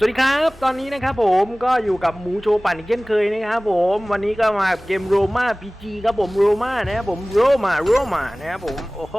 สวัสดีครับ ตอนนี้นะครับผมก็อยู่กับหมูโชว์ปั่นอีกเช่นเคยนะครับผมวันนี้ก็มาเกมโรมาพีจีครับผมโรมานะครับผมโรมาโรมานะครับผมโอ้โห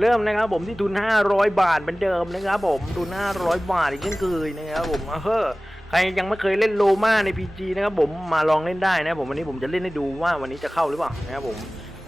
เริ่มนะครับผมที่ทุน 500 บาทเหมือนเดิมนะครับผมทุน 500 บาทอีกเช่นเคยนะครับผมเออใครยังไม่เคยเล่นโรมาใน PG นะครับผมมาลองเล่นได้นะครับผมวันนี้ผมจะเล่นให้ดูว่าวันนี้จะเข้าหรือเปล่านะครับผม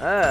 เออ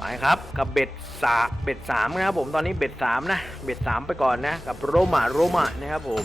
ไปครับกับเบ็ดสาเบ็ดสามนะครับผมตอนนี้เบ็ดสามนะเบ็ดสามไปก่อนนะกับโรมาโรมานะครับผม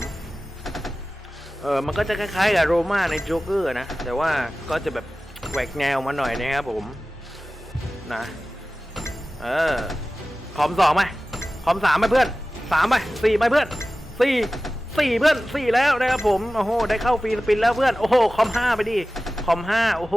เออมันก็จะคล้ายๆกับโรมาในโจ๊กเกอร์นะแต่ว่าก็จะแบบแหวกแนวมาหน่อยนะครับผมนะเออคอมสองไหมคอมสามไหมเพื่อนสามไหมสี่ไหมเพื่อนสี่สี่เพื่อนสี่แล้วนะครับผมโอ้โหได้เข้าฟรีสปินแล้วเพื่อนโอ้โหคอมห้าไปดิคอมห้าโอ้โห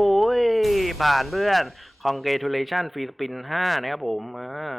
ผ่านเพื่อน congratulation ฟรีสปินห้านะครับผมอ่า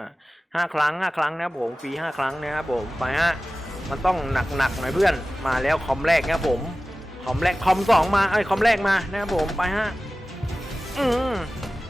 ห้าครั้งห้าครั้งนะครับผมฟรีห้าครั้งนะครับผมไปฮะมันต้องหนักหนักหน่อยเพื่อนมาแล้วคอมแรกนะครับผมคอมแรกคอมสองมาไอ้คอมแรกมานะครับผมไปฮะอืม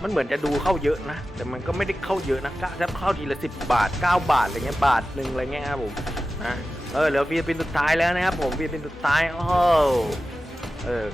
มันเหมือนจะดูเข้าเยอะนะ แต่มันก็ไม่ได้เข้าเยอะนะก็จะเข้าทีละสิบบาทเก้าบาทอะไรเงี้ยบาทหนึ่งอะไรเงี้ยครับผมนะเออเหลือฟรีสปินสุดท้ายแล้วนะครับผมฟรีสปินสุดท้ายโอ้โหเออ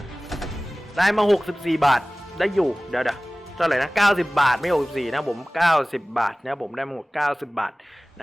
ได้มาหกสิบสี่บาทได้อยู่เดี๋ยวเดี๋ยว เท่าไหร่นะ90 บาทไม่64นะผม90 บาทนะผมได้มาหมด90 บาท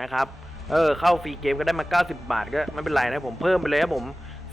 นะครับเออเข้าฟรีเกมก็ได้มา 90 บาทก็ไม่เป็นไรนะผมเพิ่มไปเลยครับผม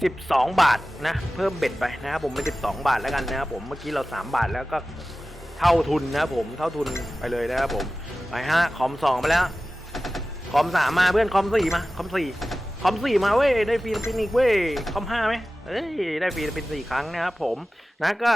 12 บาทนะเพิ่มเบ็ดไปนะครับผมเป็น 12 บาทแล้วกันนะครับผมเมื่อกี้เรา 3 บาทแล้วก็เท่าทุนนะผมเท่าทุนไปเลยนะครับผมไปฮะคอม2ไปแล้วคอม3มาเพื่อนคอม4มาคอม4 คอม4มาเว้ยได้ฟรีสปินอีกเว้ยคอม5ไหมเอ้ยได้ฟรีสปิน4ครั้งนะครับผมนะก็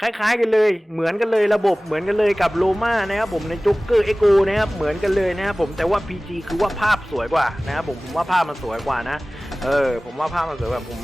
คล้ายๆกันเลย เหมือนกันเลยระบบเหมือนกันเลยกับโลมานะครับผมในจ็กเกอร์เอโกนะครับเหมือนกันเลยนะครับผมแต่ว่า PG คือว่าภาพสวยกว่านะครับผมผมว่าภาพมันสวยกว่านะ เออ ผมว่าภาพมันสวยกว่าผม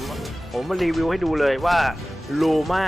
ผมมารีวิวให้ดูเลยว่าโลมา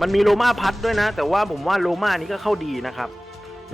มันมีโลมาพัดด้วยนะ แต่ว่าผมว่าโลมานี้ก็เข้าดีนะครับ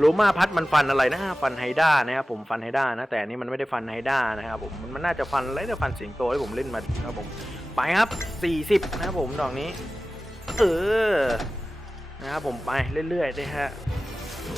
ลมาพัดมันฟันอะไรนะฟันไฮด้านะครับผมฟันไฮด้านะแต่อันนี้มันไม่ได้ฟันไฮด้านะครับผมมันน่าจะฟันอะไรแต่ฟันเสียงโตที่ผมเล่นมาครับผมไปครับ 40 นะครับผมดอกนี้ เออนะครับผมไปเรื่อยๆด้ฮะ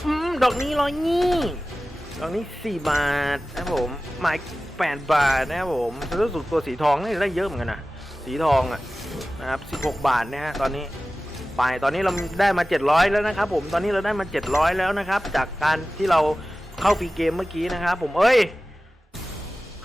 อืมดอกนี้ร้อยยี่ดอกนี้สี่บาทนะครับผมหมายแปดบาทนะครับผมรู้สึกตัวสีทองนี่ได้เยอะเหมือนกันนะสีทองอะนะครับสิบหกบาทนะฮะตอนนี้ ไป ตอนนี้เราได้มาเจ็ดร้อยแล้วนะครับผมตอนนี้เราได้มาเจ็ดร้อยแล้วนะครับ จากการที่เราเข้าฟรีเกมเมื่อกี้นะครับผมเอ้ย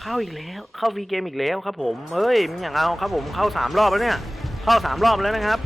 เข้าอีกแล้วเข้าฟรีเกมอีกแล้วครับ ผมเฮ้ยมีอย่างเอาครับผมเข้าสามรอบแล้วเนี่ย เข้าสามรอบแล้วนะครับ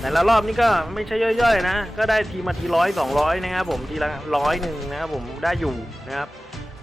แต่ละรอบนี่ก็ไม่ใช่ย่อยๆนะ ก็ได้ทีมาทีร้อยสองร้อยนะครับผมทีละร้อยหนึ่งนะครับผมได้อยู่นะครับ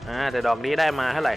อ่าแต่ดอกนี้ได้มาเท่าไหร่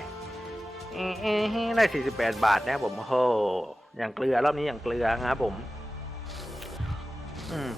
ได้สี่สิบแปดบาทนะครับผมโอ้โหอย่างเกลือรอบนี้อย่างเกลือครับผม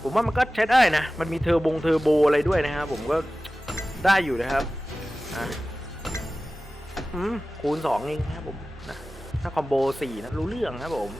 ผมว่ามันก็ใช้ได้นะ มันมีเทอร์บงเทอร์โบอะไรด้วยนะครับผมก็ได้อยู่นะครับอืมคูณสองเองครับผมนะถ้าคอมโบสี่นะรู้เรื่องครับผม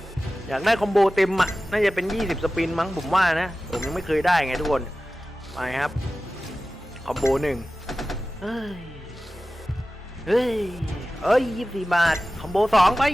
อยากได้คอมโบเต็มอะน่าจะเป็น20สปินมั้งผมว่านะ ผมยังไม่เคยได้ไงทุกคนไปครับคอมโบหนึ่งเฮ้ย เฮ้ยเอ้ยยี่สิบบาท คอมโบสองไป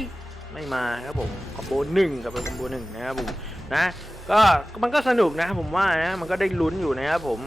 ไม่มาครับผมคอมโบหนึ่งกับเป็นคอมโบหนึ่งนะครับผมนะก็มันก็สนุกนะผมว่านะมันก็ได้ลุ้นอยู่นะครับผม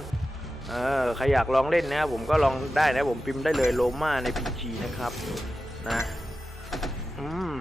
เออใครอยากลองเล่นนะครับผมก็ลองได้นะผมพิมพ์ได้เลยโลมาใน PG นะครับนะอืม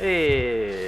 เออ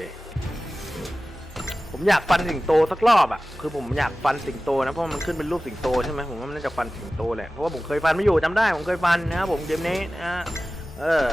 ผมอยากฟันสิงโตสักรอบอะคือผมอยากฟันสิงโตนะเพราะมันขึ้นเป็นรูปสิงโตใช่ไหมผมว่ามันน่าจะฟันสิงโตแหละเพราะว่าผมเคยฟันไม่อยู่จำได้ผมเคยฟันนะครับผมเกมนี้นะฮะเออ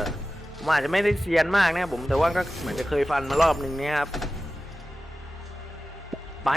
ผมอาจจะไม่ได้เซียนมากนะครับผมแต่ว่าก็เหมือนจะเคยฟันมารอบหนึ่งเนะครับ ไป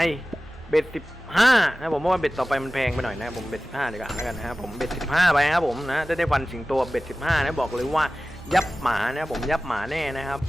เบ็ดสิบห้านะผมว่าเบ็ดต่อไปมันแพงไปหน่อยนะผมเบ็ดสิบห้าดีกว่าแล้วกันนะครับผมเบ็ดสิบห้าไปครับผมนะได้ได้ฟันสิงโตเบ็ดสิบห้านะบอกเลยว่ายับหมานะผมยับหมาแน่นะครับ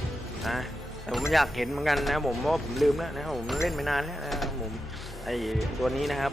นะแต่ผมอยากเห็นเหมือนกันนะผมว่าผมลืมแล้วนะครับผมเล่นไม่นานแล้วนะครับผมไอตัวนี้นะครับ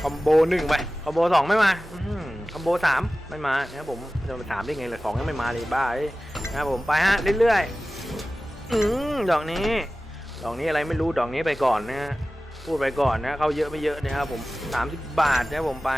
คอมโบหนึ่งไปคอมโบสองไม่มาอื คอมโบสามไม่มานะครับผมจะไปถามได้ไงเลยสองยังไม่มาเลยบ้าเอ้ยนะครับผมไปฮะเรื่อยๆอืมดอกนี้ ดอกนี้อะไรไม่รู้ดอกนี้ไปก่อนนะฮะพูดไปก่อนนะเข้าเยอะไม่เยอะนะครับผม 30 บาทนะครับผมไป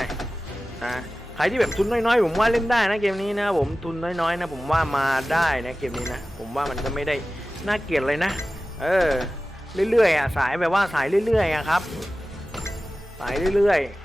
นะใครที่แบบทุนน้อยๆ ผมว่าเล่นได้นะเกมนี้นะผมทุนน้อยๆนะผมว่ามาได้นะเกมนี้นะผมว่ามันก็ไม่ได้น่าเกลียดเลยนะ เออเรื่อยๆอะสายแบบว่าสายเรื่อยๆอะครับ สายเรื่อยๆ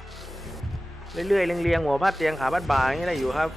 เรื่อยๆเรียงๆหัวพาดเตียงขาพาดบ่าอย่างนี้ได้อยู่ครับ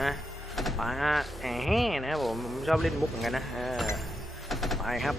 นะไปฮะแอะแห่นะครับผมผมชอบเล่นมุกเหมือนกันนะไปครับ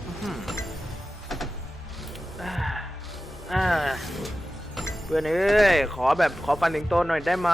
เพื่อนเอ้ยขอแบบขอฟันถึงโตหน่อยได้ไหม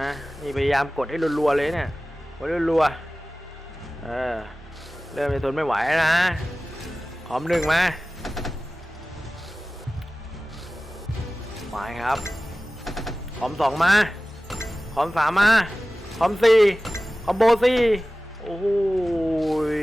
นะนี่พยายามกดให้รัวๆเลยเนี่ยกดรัวๆเออเริ่มจะทนไม่ไหวแล้วนะขอมหนึ่งมาไปครับ ขอมสองมาขอมสามมาขอมสี่ขอมโบสี่โอ้โหย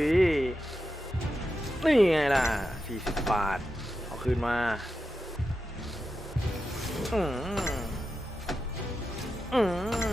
นี่ไงล่ะสี่สิบบาท เอาคืนมา อืมอื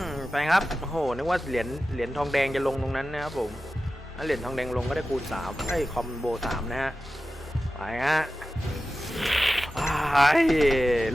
มไปครับ โอ้โห นึกว่าเหรียญ เหรียญทองแดงจะลงตรงนั้นนะครับผมถ้าเหรียญทองแดงลงก็ได้คูณสามไอ้คอมโบสามนะฮะ ไปฮะ อ้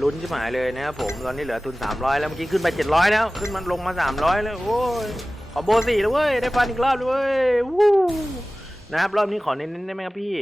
ลุ้นชิบหายเลยนะครับผมตอนนี้เหลือทุน 300 แล้วเมื่อกี้ขึ้นไป700 แล้ว ขึ้นมันลงมา 300 แล้วโอ้ยขอโบสี่แล้วเว้ยได้ฟันอีกรอบด้วยเว้ยวู้นะครับรอบนี้ขอเน้นๆได้ไหมครับพี่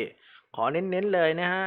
ขอเน้นๆเลยนะฮะ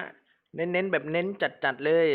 เน้นๆแบบเน้นจัดๆเลย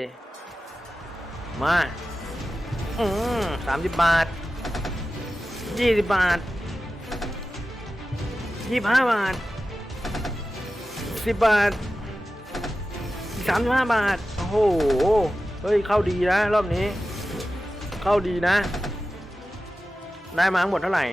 มาอืมสามสิบบาทยี่สิบบาทยี่สิบห้าบาทสิบบาท สามห้าบาท โอ้โห เฮ้ย เข้าดีนะ รอบนี้ เข้าดีนะ ได้มาทั้งหมดเท่าไหร่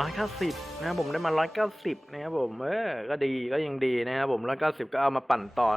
ร้อยเก้าสิบนะครับผมได้มาร้อยเก้าสิบนะครับผม เออ ก็ดีก็ยังดีนะครับผมร้อยเก้าสิบก็เอามาปั่นต่อ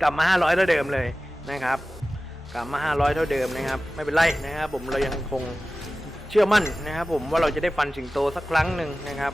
กลับมาห้าร้อยเท่าเดิมเลยนะครับ กลับมาห้าร้อยเท่าเดิมนะครับ ไม่เป็นไรนะครับผมเรายังคงเชื่อมั่นนะครับผมว่าเราจะได้ฟันสิงโตสักครั้งหนึ่งนะครับ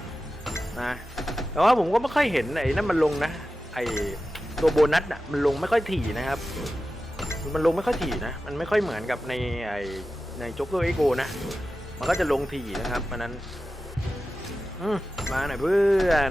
นะแต่ว่าผมก็ไม่ค่อยเห็นไอ้นั่นมันลงนะ ไอ้ตัวโบนัสอะมันลงไม่ค่อยถี่นะครับ มันลงไม่ค่อยถี่นะ มันไม่ค่อยเหมือนกับในไอ้ในจ็กเกอร์เอโกนะ มันก็จะลงถี่นะครับเพราะนั้นอืมมาหน่อยเพื่อน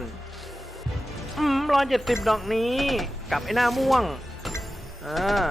อืมร้อยเจ็ดสิบดอกนี้กับไอ้หน้าม่วงอ่า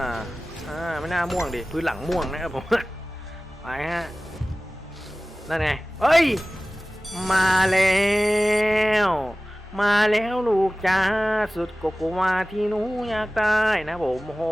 อ่าไม่หน่าม่วงดิพื้นหลังม่วงนะครับผมไปฮะนั่นไงเฮ้ย มาแล้ว มาแล้วลูกจ้าสุดโกโกวาที่หนูอยากได้นะผมโอ้โห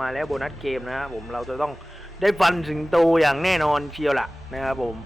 มาแล้วโบนัสเกมนะครับผมเราจะต้องได้ฟันสิงโตอย่างแน่นอนเชียวล่ะนะครับผม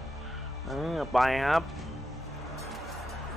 เออไปครับ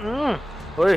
อืมเฮ้ย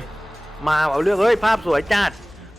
มาเอาเลือกเฮ้ยภาพสวยจัด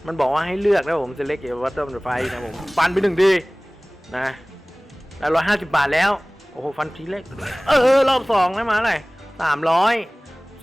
มันบอกว่าให้เลือกนะผม select เอวัตเตอร์ไฟนะผมฟันไปหนึ่งทีนะแล้วร้อยห้าสิบบาทแล้ว โอ้โห ฟันทีเล็กเออรอบสองได้มาอะไรสามร้อย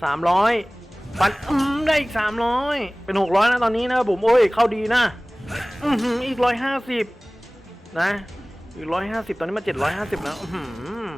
สามร้อยฟันอืม ได้อีกสามร้อยเป็นหกร้อยนะตอนนี้นะครับผม โอ้ย เข้าดีนะ อือหืออีกร้อยห้าสิบนะ อีกร้อยห้าสิบตอนนี้มาเจ็ดร้อยห้าสิบแล้ว อือหือ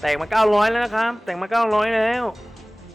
แตกมาเก้าร้อยแล้วนะครับ แตกมาเก้าร้อยแล้ว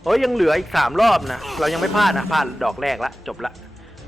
เฮ้ย ยังเหลืออีกสามรอบนะ เรายังไม่พลาดนะ พลาดดอกแรกละ จบละ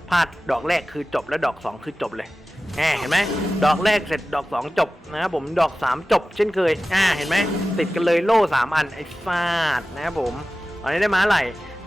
พลาดดอกแรกคือจบแล้วดอกสองคือจบเลยแหมเห็นไหม ดอกแรกเสร็จดอกสองจบนะครับผม ดอกสามจบ เช่นเคยอ่าเห็นไหม ติดกันเลยโล่สามอันไอ้ฟาดนะครับผมอันนี้ได้มาอะไร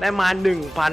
ได้มา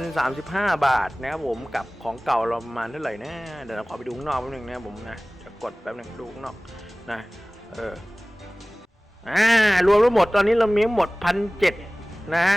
1,035 บาทนะครับผมกับของเก่าเราประมาณเท่าไหร่นะเดี๋ยวเราขอไปดูข้างนอกแป๊บนึงนะผมนะจะกดแป๊บนึงดูข้างนอกนะเอออ่ารวมทั้งหมดตอนนี้เรามีหมดพันเจ็ดนะ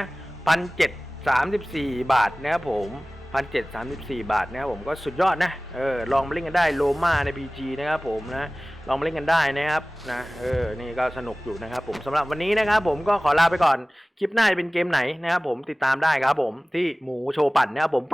พันเจ็ดสามสิบสี่บาทนะครับผม พันเจ็ดสามสิบสี่บาทนะครับผมก็สุดยอดนะเออลองมาเล่นกันได้โลมาใน PG นะครับผมนะลองมาเล่นกันได้นะครับนะเออนี่ก็สนุกอยู่นะครับผมสำหรับวันนี้นะครับผมก็ขอลาไปก่อนคลิปหน้าจะเป็นเกมไหนนะครับผมติดตามได้ครับผมที่หมูโชว์ปั่นนะครับผม